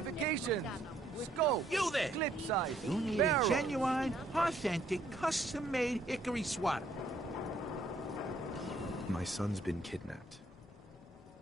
Modifications. Scope. You there! Clip size. You need barrel. a genuine, authentic, custom-made hickory swatter. My son's been kidnapped.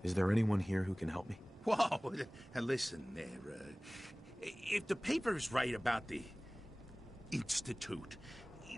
Is there anyone here who can help me? Whoa, listen there. Uh, if the paper's right about the Institute,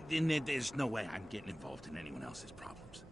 then there's no way I'm getting involved in anyone else's problems.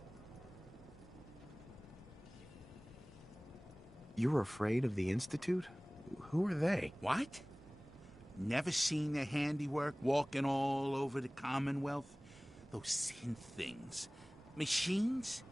You're afraid of the Institute? Who are they? What? Never seen their handiwork walking all over the Commonwealth? Those synth things. Machines?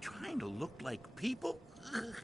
Trying to look like people? Ugh.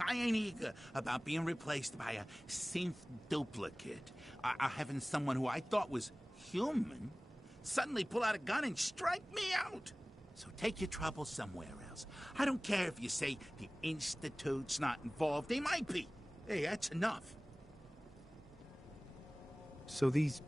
I ain't eager about being replaced by a synth duplicate. I, I having someone who I thought was human suddenly pull out a gun and strike me out. So take your trouble somewhere else. I don't care if you say the Institute's not involved. They might be. Hey, that's enough. So these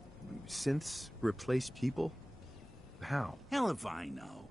synths replace people? How? Hell if I know.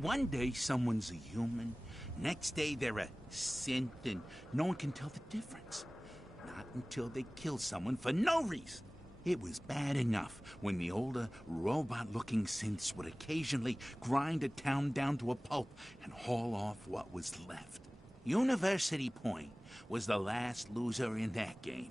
One day someone's a human, next day they're a synth, and no one can tell the difference. Not until they kill someone for no reason. It was bad enough when the older, robot looking synths would occasionally grind a town down to a pulp and haul off what was left. University Point was the last loser in that game.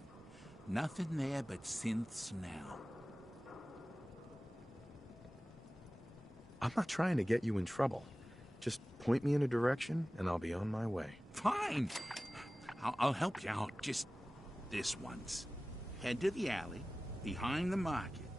Nothing there but synths now. I'm not trying to get you in trouble. Just point me in a direction and I'll be on my way. Fine. I'll, I'll help you out just this once. Head to the alley behind the market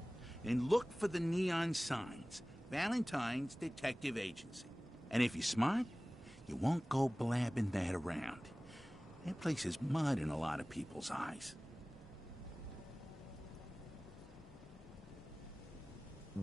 and look for the neon signs Valentine's Detective Agency. And if you're smart, you won't go blabbing that around. That place is mud in a lot of people's eyes.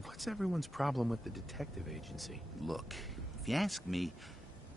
What's everyone's problem with the detective agency? Look, if you ask me,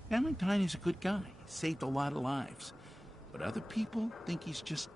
Valentine is a good guy. Saved a lot of lives. But other people think he's just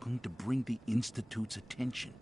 going to bring the Institute's attention.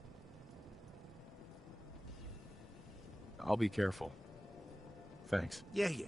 I'll be careful. Thanks. Yeah, yeah.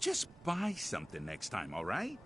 Just buy something next time, all right?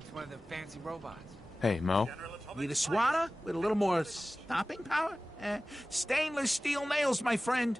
It's one of them fancy robots. Hey, Moe. Need a swatter with a little more stopping power? Eh, stainless steel nails, my friend.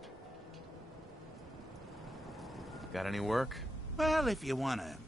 Got any work? Well, if you want to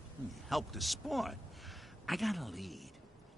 help the sport, I got a lead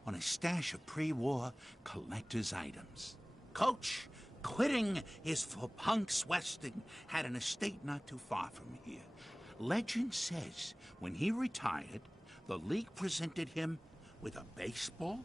on a stash of pre-war collector's items. Coach, quitting is for punks Westing had an estate not too far from here. Legend says when he retired, the league presented him with a baseball,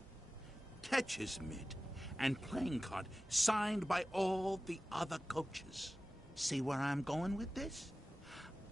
catcher's mitt, and playing card signed by all the other coaches. See where I'm going with this?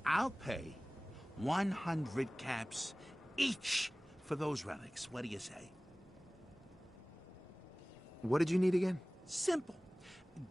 I'll pay 100 caps each for those relics. What do you say? What did you need again? Simple.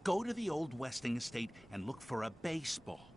Go to the old Westing estate and look for a baseball.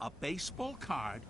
A baseball card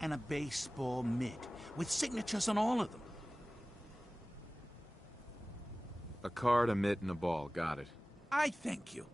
and a baseball mitt with signatures on all of them. A card, a mitt, and a ball. Got it. I thank you.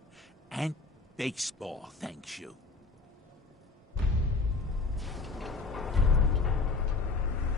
And baseball thanks you.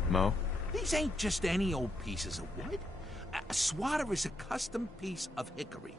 Moe? These ain't just any old pieces of wood. A swatter is a custom piece of hickory.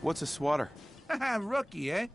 What's a swatter? Rookie, eh?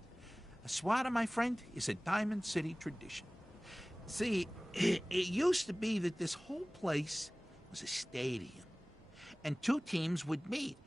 A swatter, my friend, is a Diamond City tradition. See, it, it used to be that this whole place was a stadium, and two teams would meet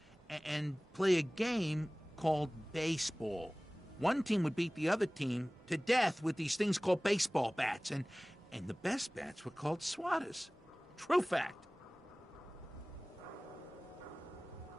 and play a game called baseball. One team would beat the other team to death with these things called baseball bats, and, and the best bats were called swatters. True fact.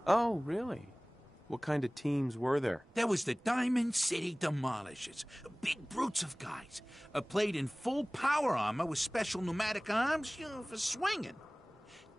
Oh, really? What kind of teams were there? There was the Diamond City Demolishers, big brutes of guys, uh, played in full power armor with special pneumatic arms, you know, for swinging.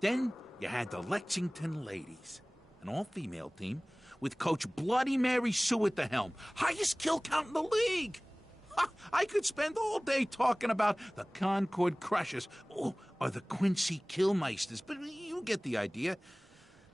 Then you had the Lexington Ladies, an all-female team with Coach Bloody Mary Sue at the helm, highest kill count in the league. Ha, I could spend all day talking about the Concord Crushers or, or the Quincy Killmeisters, but you get the idea.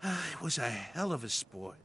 Ah, It was a hell of a sport.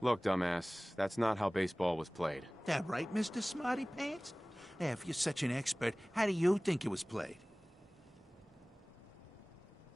Look, dumbass, that's not how baseball was played. That right, Mr. Smarty Pants? Hey, if you're such an expert, how do you think it was played?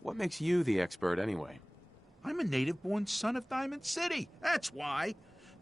What makes you the expert anyway? I'm a native-born son of Diamond City. That's why.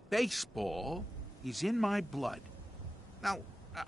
Baseball is in my blood. Now,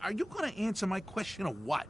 are you going to answer my question or what?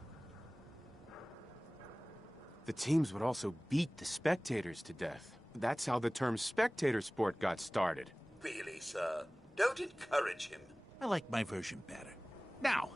The teams would also beat the spectators to death. That's how the term spectator sport got started. Really, sir? Don't encourage him. I like my version better. Now,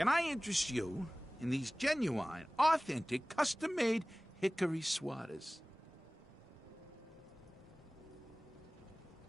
can I interest you in these genuine, authentic, custom-made hickory swatters?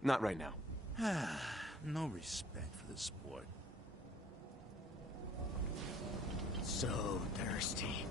Not right now. No respect for the sport. So thirsty.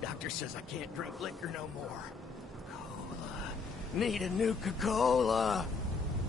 Doctor says I can't drink liquor no more. Cola. Need a Nuka-Cola.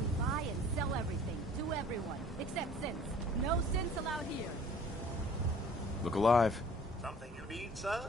We buy and sell everything to everyone, except sense. No sense allowed here. Look alive. Something you need, sir?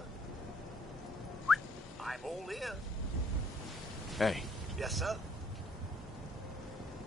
I'm all ears. Hey, Yes, sir.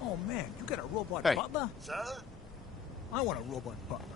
Oh man, you got a robot Hey. butler? Sir? I want a robot butler.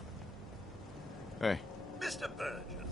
hey. Mr. Burgess,